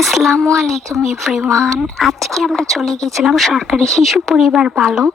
আসসালামু আলাইকুম, এভরিওয়ান। আজকে আমরা চলে গেছিলাম সরকারি শিশু পরিবার বালক।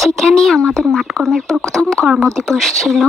সেখানে আমাদের মাঠকর্মের প্রথম কর্মদিবস ছিল।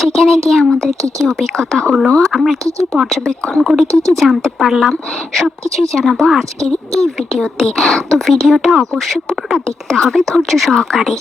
সেখানে গিয়ে আমাদের কি কি অভিজ্ঞতা হলো, আমরা কি কি পর্যবেক্ষণ করে কি কি জানতে পারলাম সব কিছুই জানাব আজকের এই ভিডিওতে। তো ভিডিওটা অবশ্যই পুরোটা দেখতে হবে ধৈর্য সহকারে।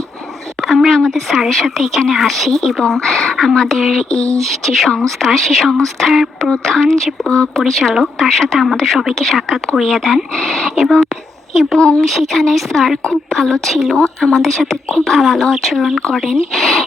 আমরা আমাদের স্যারের সাথে এখানে আসি এবং আমাদের এই যে সংস্থা, সেই সংস্থার প্রধান যে পরিচালক, তার সাথে আমাদের সবাইকে সাক্ষাৎ করিয়ে দেন এবং এবং সেখানে স্যার খুব ভালো ছিল, আমাদের সাথে খুব ভালো আচরণ করেন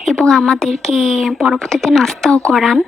এবং আমাদেরকে পরবর্তীতে নাস্তাও করান।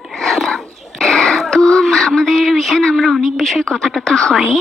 তো আমাদের এখানে আমরা অনেক বিষয়ে কথা টথা হয়।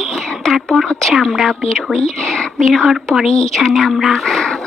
তারপর হচ্ছে আমরা বের হই। বের হওয়ার পরে এখানে আমরা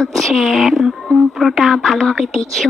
হচ্ছে পুরোটা ভালোভাবে দেখি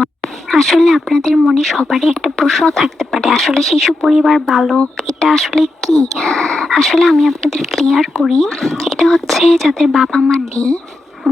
আসলে আপনাদের মনে সবারই একটা প্রশ্ন থাকতে পারে, আসলে শিশু পরিবার বালক, এটা আসলে কি? আসলে আমি আপনাদের ক্লিয়ার করি, এটা হচ্ছে যাদের বাবা মা নেই,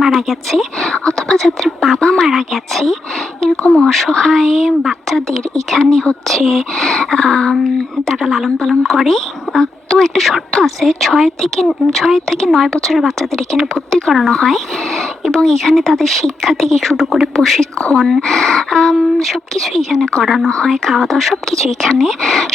মারা গেছে, অথবা যাদের বাবা মারা গেছে, এরকম অসহায় বাচ্চাদের এখানে হচ্ছে তারা লালন পালন করে একটা শর্ত আছে, ছয় থেকে ছয় থেকে নয় বছরের বাচ্চাদের এখানে ভর্তি করানো হয় এবং এখানে তাদের শিক্ষা থেকে শুরু করে প্রশিক্ষণ সব কিছু এখানে করানো হয় খাওয়া দাওয়া সব কিছু এখানে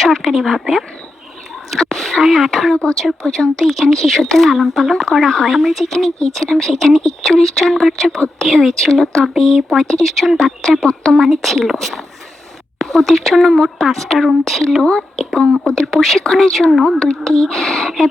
সরকারিভাবে। আর আঠারো বছর পর্যন্ত এখানে শিশুদের লালন পালন করা হয়। আমরা যেখানে গিয়েছিলাম সেখানে একচল্লিশ জন বাচ্চা ভর্তি হয়েছিল, তবে পঁয়ত্রিশ জন বাচ্চা বর্তমানে ছিল। ওদের জন্য মোট পাঁচটা রুম ছিল এবং ওদের প্রশিক্ষণের জন্য দুইটি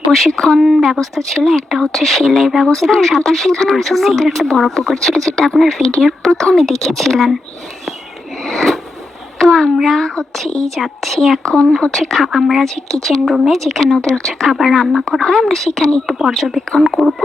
প্রশিক্ষণ ব্যবস্থা ছিল। একটা হচ্ছে সেলাই ব্যবস্থা সাঁতার শেখানোর জন্য ওদের একটা বড় পুকুর ছিল যেটা আপনার ভিডিওর প্রথমে দেখেছিলেন। তো আমরা হচ্ছে এই যাচ্ছি এখন হচ্ছে আমরা যে কিচেন রুমে যেখানে ওদের হচ্ছে খাবার রান্না করা হয়, আমরা সেখানে একটু পর্যবেক্ষণ করব।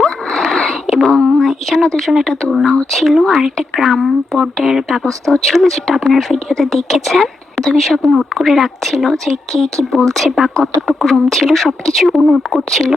এবং এখানে ওদের জন্য একটা দোলনাও ছিল, আর একটা ক্রাম বোর্ডের ব্যবস্থাও ছিল, যেটা আপনার ভিডিওতে দেখেছেন। তবে সব নোট করে রাখছিল যে কে কি বলছে বা কতটুকু রুম ছিল সব কিছু ও নোট করছিল।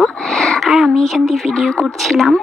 আর আমি এখান দিয়ে ভিডিও করছিলাম।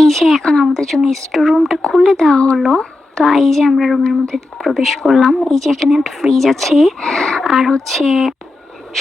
এই যে এখন আমাদের জন্য স্টোর রুমটা খুলে দেওয়া হলো। তো এই যে আমরা রুমের মধ্যে প্রবেশ করলাম এই যে এখানে একটা ফ্রিজ আছে আর হচ্ছে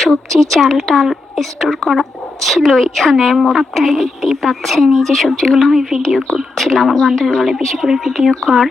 সবজি চাল টাল স্টোর করা ছিল এখানে। আপনারা দেখতেই পাচ্ছেন এই যে সবজিগুলো আমি ভিডিও করছিলাম আমার বান্ধবী বলে বেশি করে ভিডিও কর।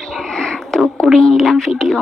তো করেই নিলাম ভিডিও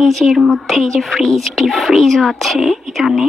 এই যে এর মধ্যে এই যে ফ্রিজ ডিপ ফ্রিজও আছে এখানে।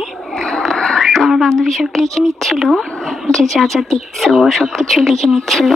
তো আমার বান্ধবী সব লিখে নিচ্ছিল যে যা যা দেখছ সব কিছু লিখে নিচ্ছিল।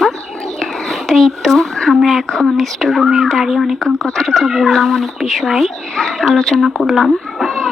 তো এই তো আমরা এখন স্টোর রুমে দাঁড়িয়ে অনেকক্ষণ কথা টথা বললাম অনেক বিষয়ে, আলোচনা করলাম।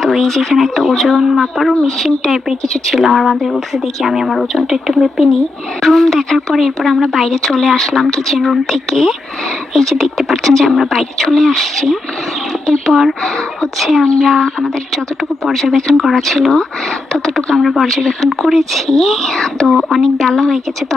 তো এই যেখানে একটা ওজন মাপারও মেশিন টাইপের কিছু ছিল আমার বান্ধবী বলছে, দেখি আমি আমার ওজনটা একটু মেপে নিই। রুম দেখার পরে এরপর আমরা বাইরে চলে আসলাম কিচেন রুম থেকে। এই যে দেখতে পাচ্ছেন যে আমরা বাইরে চলে আসছি। এরপর হচ্ছে আমরা আমাদের যতটুকু পর্যবেক্ষণ করা ছিল, ততটুকু আমরা পর্যবেক্ষণ করেছি। তো অনেক বেলা হয়ে গেছে, তো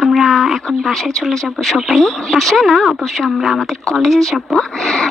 আমরা এখন বাসায় চলে যাব সবাই। বাসায় না, অবশ্য আমরা আমাদের কলেজে যাব।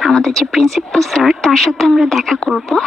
আমাদের যে প্রিন্সিপাল স্যার তার সাথে আমরা দেখা করব।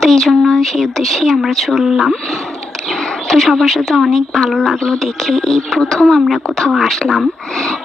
তো এই জন্য সেই উদ্দেশ্যেই আমরা চললাম। তো সবার সাথে অনেক ভালো লাগল দেখে। এই প্রথম আমরা কোথাও আসলাম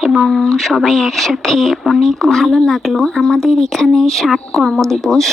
এবং সবাই একসাথে অনেক ভালো লাগল। আমাদের এখানে ষাট কর্মদিবস।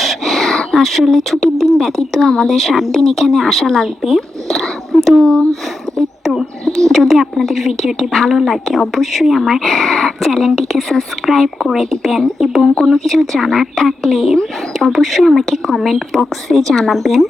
আসলে ছুটির দিন ব্যতীত আমাদের ষাট দিন এখানে আসা লাগবে। তো তো যদি আপনাদের ভিডিওটি ভালো লাগে, অবশ্যই আমার চ্যানেলটিকে সাবস্ক্রাইব করে দিবেন এবং কোনো কিছু জানার থাকলে অবশ্যই আমাকে কমেন্ট বক্সে জানাবেন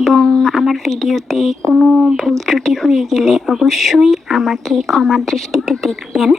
এবং আমার ভিডিওতে কোনো ভুল ত্রুটি হয়ে গেলে অবশ্যই আমাকে ক্ষমা দৃষ্টিতে দেখবেন।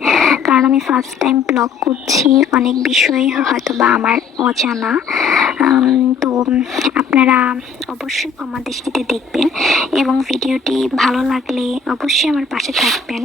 কারণ আমি ফার্স্ট টাইম ব্লগ করছি, অনেক বিষয় হয়তো বা আমার অজানা। তো আপনারা অবশ্যই ক্ষমা দৃষ্টিতে দেখবেন এবং ভিডিওটি ভালো লাগলে অবশ্যই আমার পাশে থাকবেন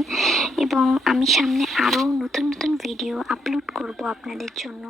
এবং আমি সামনে আরও নতুন নতুন ভিডিও আপলোড করব আপনাদের জন্য।